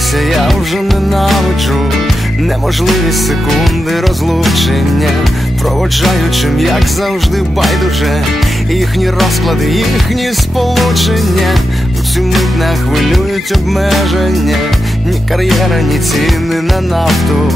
здається, я вже ненавиджу неможливі секунди розлучення, проводжаючим, як завжди, байдуже, їхні розклади, їхні сполучення, у цю мить не хвилюють обмеження, ні кар'єра, ні ціни на нафту.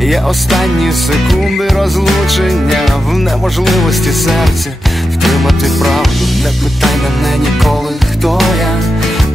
Є останні секунди розлучення в неможливості серця втримати правду. Не питай мене ніколи, хто я,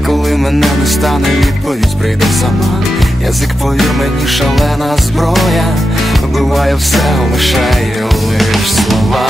коли мене не стане, відповідь прийде сама. Язик, повір мені, шалена зброя, вбиває все, лишає лиш слова.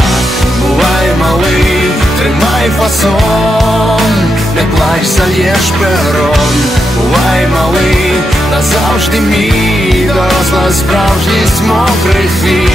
Буває малий, тримай фасон, не плач, зальєш перон, бувай малий, назавжди мій, доросла справжність мокрих вій,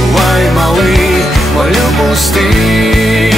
бувай малий, молю пусти,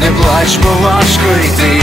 не плач, бо важко йти,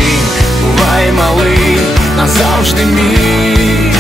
бувай малий, назавжди мій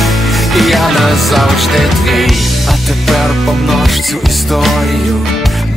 і я назавжди твій. А тепер помнож цю історію.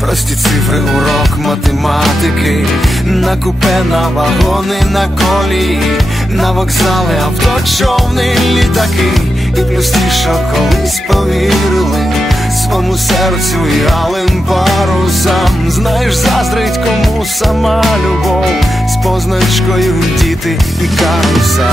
Прості цифри, урок математики, на купе, на вагони, на колії, на вокзали, авточовни, літаки, і плюс що колись повірили своєму серцю і алим парусам. Знаєш, заздрить кому сама любов з позначкою діти і каруса.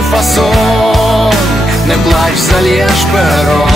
Тримай фасон, не плач, зальєш перон,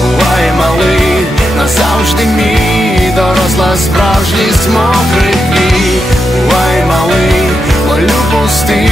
бувай малий, назавжди мій, доросла справжність мокрих вій, бувай малий, волю пусти,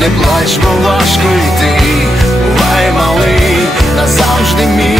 не плач, бо важко йти, бувай малий, назавжди мій,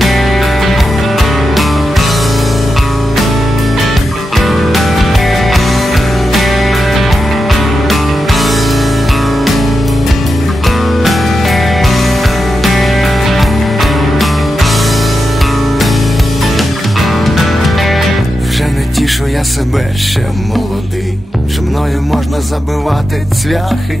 тішу я себе ще молодий, що мною можна забивати цвяхи.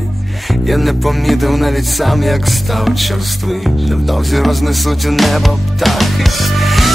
Я не помітив навіть сам, як став черствий. Невдовзі рознесуть у небо птахи.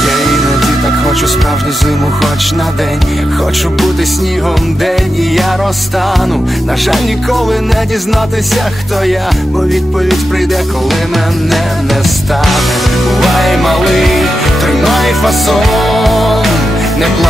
Я іноді так хочу справжню зиму, хоч на день. Хочу бути снігом день, і я розтану. На жаль, ніколи не дізнатися, хто я, бо відповідь прийде, коли мене не стане.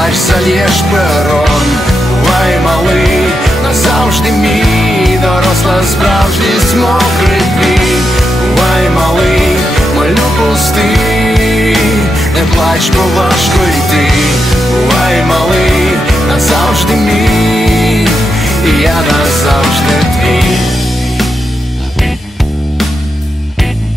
Не плач, зальєш перон, бувай малий, назавжди мій, доросла справжність мокрий твій, бувай малий, молю пусти, не плач, бо важко йти, бувай малий, назавжди мій.